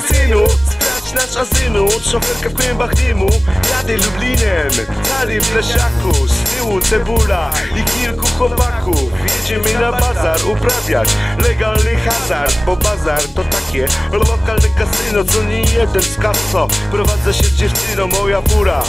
synu Sprawdź nasz azynu Szoferka w kłębach dymu Jadę Lublinem Stary w Lesiaku Z tyłu cebula i kilku chłopaków. Jedziemy na bazar uprawiać Legalny hazard Bo bazar to takie lokalne kasyno Co nie jeden z kaso Prowadza się z dziewczyną moja fura.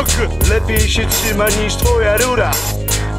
Ok! Lepiej się trzyma niż twoja rura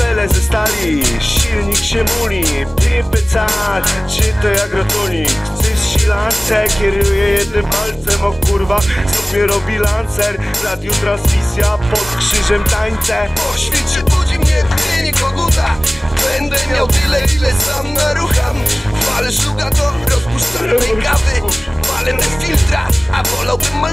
Fele ze stali, silnik się muli Pimpy car, czy to jak rotulik Chcesz silance, kieruje jednym palcem O kurwa, znów mnie robi lancer. W radiu transmisja, pod krzyżem tańce. O świcie budzi mnie brzmienie koguta. Będę miał tyle, ile sam narucham Walę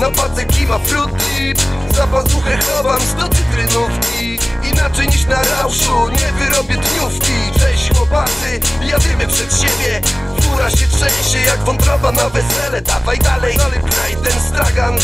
na pace kima fruit Za pazuchę chowam sto cytrynówki. Inaczej niż na rauszu, nie wyrobię dniówki Cześć chłopacy, jadymy przed siebie. Fura się trzęsie jak wątroba na wesele. Dawaj dalej, graj ten stragan.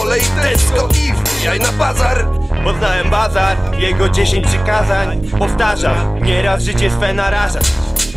Olej desko i wbijaj na bazar. Poznałem bazar, jego 10 przykazań. Powtarzam, nieraz życie swe narażać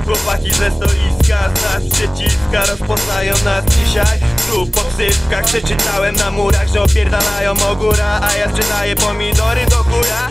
Chłopaki ze stoiska, z nas przeciwka Rozpoznają nas dzisiaj. Tu po ksywkach przeczytałem na murach Że opierdalają o góra A ja sprzedaję pomidory do chuja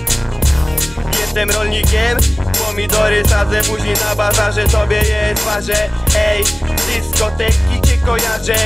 Jestem rolnikiem, pomidory sadzę Później na bazarze tobie je twarze Ej, dyskoteki cię kojarzę.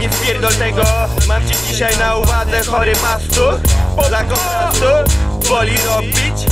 Nie spierdol tego, mam cię dzisiaj na uwadze Chory pastu, poza kontrastu Woli robić,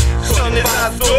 pastu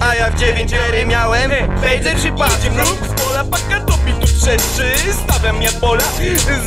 A ja w dziewięć ery miałem. Wejdę przypadkiem Z pola paka topi tu trzeszczy Stawiam ja pola.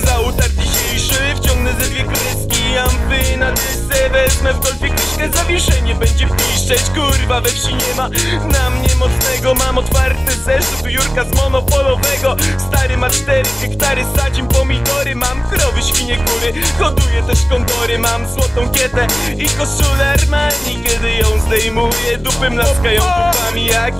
Za utar dzisiejszy Wciągnę ze dwie kreski. Ampy na dysce Wezmę w golfie kryszkę Zawieszenie będzie piszczeć Kurwa we wsi nie ma Na mnie mocnego. Mam otwarty zeszyt Jurka z monopolowego. Stary ma cztery hektary Sadzim pomidory. Mam krowy, świnie, kury Hoduję też kondory. Mam złotą kietę I koszulę Armani Kiedy ją zdejmuję. Dupy mlaskają dupami Jak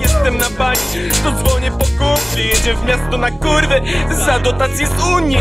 jestem na bani To dzwonię po kumpli. Jedzie w miasto na kurwy Za dotację z Unii.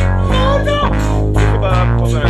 Chyba poza